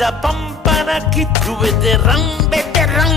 మీద పంపన కిచ్చు వెదరం బెదరం